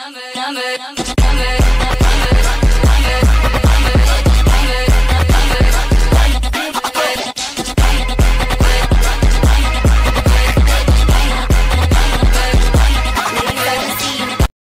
number, number, number.